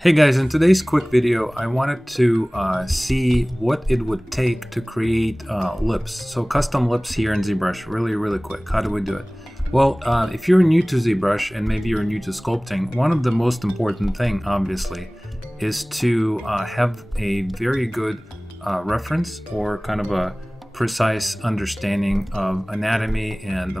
Hey guys, in today's quick video, I wanted to uh, see what it would take to create uh, lips. So custom lips here in ZBrush, really, really quick. How do we do it? Well, uh, if you're new to ZBrush and maybe you're new to sculpting, one of the most important thing, obviously, is to uh, have a very good uh, reference or kind of a precise understanding of anatomy and the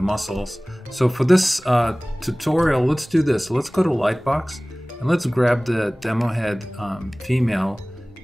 muscles. So for this uh, tutorial, let's do this. Let's go to Lightbox and let's grab the demo head um, female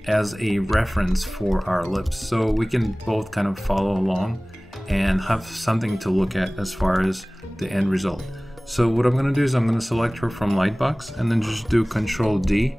as a reference for our lips so we can both kind of follow along and have something to look at as far as the end result. So what I'm going to do is I'm going to select her from Lightbox and then just do Control D.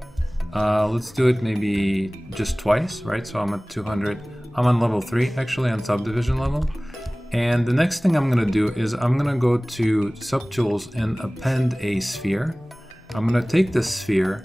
Uh, let's do it maybe just twice, right? So I'm at 200. I'm on level 3 actually on subdivision level. And the next thing I'm going to do is I'm going to go to Subtools and append a sphere. I'm gonna take this sphere,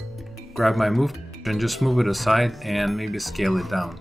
grab my move and just move it aside and maybe scale it down.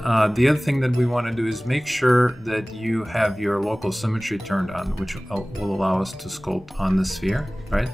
Uh, the other thing that we want to do is make sure that you have your local symmetry turned on, which will allow us to sculpt on the sphere, right?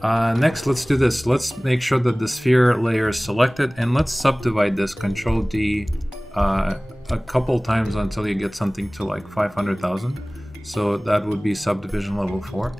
Uh, next, let's do this. Let's make sure that the sphere layer is selected and let's subdivide this, Control D, uh, a couple times until you get something to like 500,000. So that would be subdivision level 4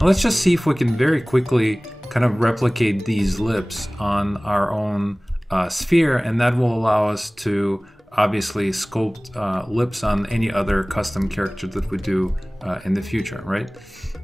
let's just see if we can very quickly kind of replicate these lips on our own uh, sphere and that will allow us to obviously sculpt uh, lips on any other custom character that we do uh, in the future, right?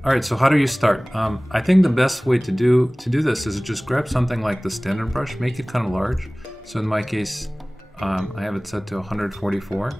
All right, so how do you start? Um, I think the best way to do to do this is just grab something like the standard brush, make it kind of large. So in my case, um, I have it set to 144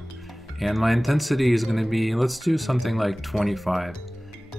and my intensity is gonna be, let's do something like 25.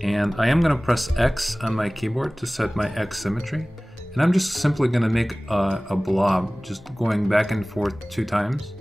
And I am going to press X on my keyboard to set my X symmetry. And I'm just simply going to make a, a, blob, just going back and forth two times.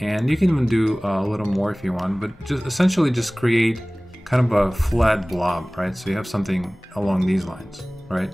And you can even do a little more if you want, but just essentially just create kind of a flat blob, right? So you have something along these lines, right?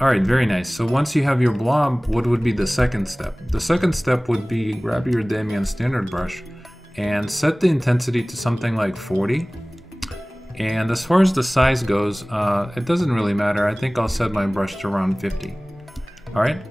All right, very nice. So once you have your blob, what would be the second step? The second step would be grab your Damien standard brush and set the intensity to something like 40 and as far as the size goes, uh, it doesn't really matter. I think I'll set my brush to around 50. All right.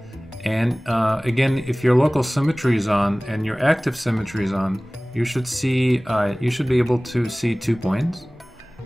And uh, again, if your local symmetry is on and your active symmetry is on, you should see, uh, you should be able to see two points.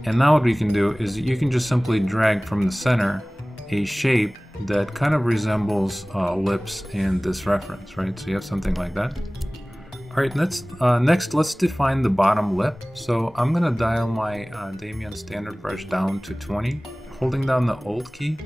And now what we can do is you can just simply drag from the center a shape that kind of resembles uh, lips in this reference, right? So you have something like that. All right, let's, uh, next let's define the bottom lip. So I'm gonna dial my uh, Damien standard brush down to 20, holding down the Alt key.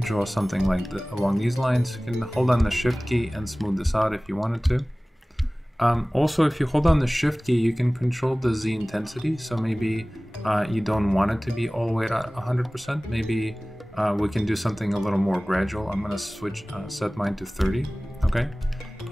Draw something like the, along these lines. You can hold on the Shift key and smooth this out if you wanted to. Um, also, if you hold on the Shift key, you can control the Z intensity. So maybe uh, you don't want it to be all the way at 100%. Maybe uh, we can do something a little more gradual. I'm gonna switch, uh, set mine to 30, okay?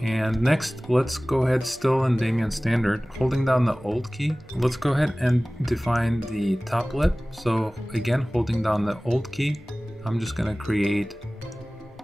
And next, let's go ahead still in Damien Standard, holding down the Alt key. Let's go ahead and define the top lip. So again, holding down the Alt key, I'm just gonna create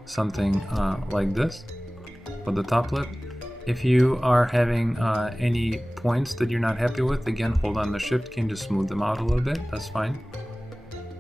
something uh, like this for the top lip. If you are having uh, any points that you're not happy with, again, hold on the Shift key and just smooth them out a little bit, that's fine.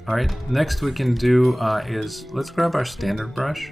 All right, next we can do uh, is, let's grab our standard brush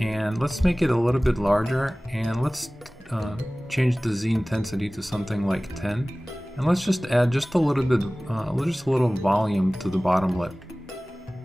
and let's make it a little bit larger and let's uh, change the Z intensity to something like 10 and let's just add just a little bit uh, just a little volume to the bottom lip.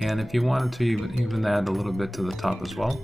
And if you wanted to even, even add a little bit to the top as well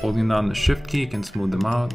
holding down the shift key can smooth them out.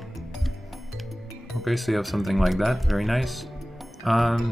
Okay so you have something like that. Very nice. Um,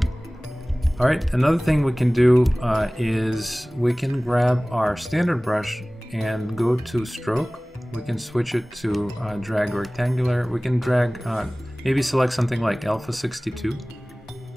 all right another thing we can do uh, is we can grab our standard brush and go to stroke we can switch it to uh, drag rectangular. We can drag, uh, maybe select something like alpha 62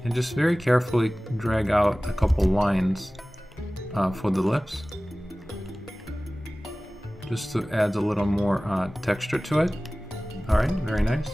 and just very carefully drag out a couple lines uh, for the lips just to add a little more uh, texture to it. All right, very nice.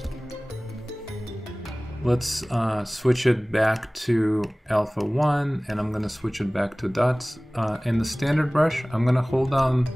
Let's uh, switch it back to alpha 1 and I'm going to switch it back to dots. Uh, in the standard brush, I'm going to hold down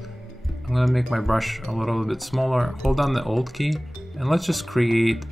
I'm gonna make my brush a little bit smaller. Hold down the Alt key and let's just create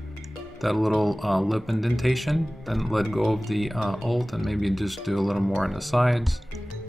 that little uh, lip indentation. Then let go of the uh, Alt and maybe just do a little more on the sides.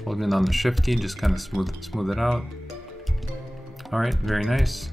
Holding down the Shift key, just kind of smooth, smooth it out. All right, very nice.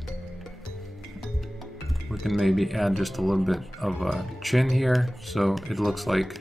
We can maybe add just a little bit of a chin here, so it looks like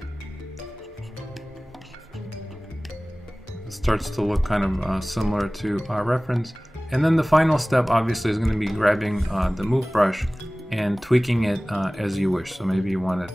it starts to look kind of uh, similar to our reference. And then the final step obviously is going to be grabbing uh, the move brush and tweaking it uh, as you wish. So maybe you want it,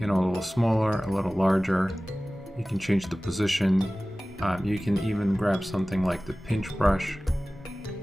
you know, a little smaller, a little larger. You can change the position. Um, you can even grab something like the pinch brush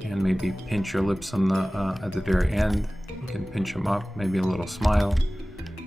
and maybe pinch your lips on the uh, at the very end. You can pinch them up, maybe a little smile,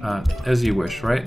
uh, as you wish, right?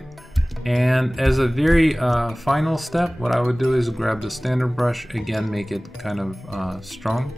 And as a very uh, final step, what I would do is grab the standard brush, again make it kind of uh, strong.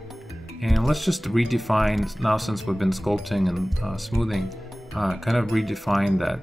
And let's just redefine, now since we've been sculpting and uh, smoothing, uh, kind of redefine that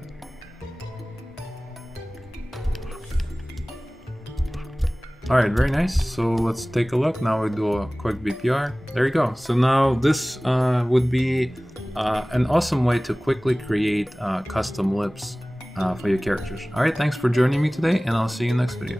All right, very nice. So let's take a look. Now we do a quick BPR. There you go. So now this uh, would be uh, an awesome way to quickly create uh, custom lips uh, for your characters. All right, thanks for joining me today and I'll see you next video.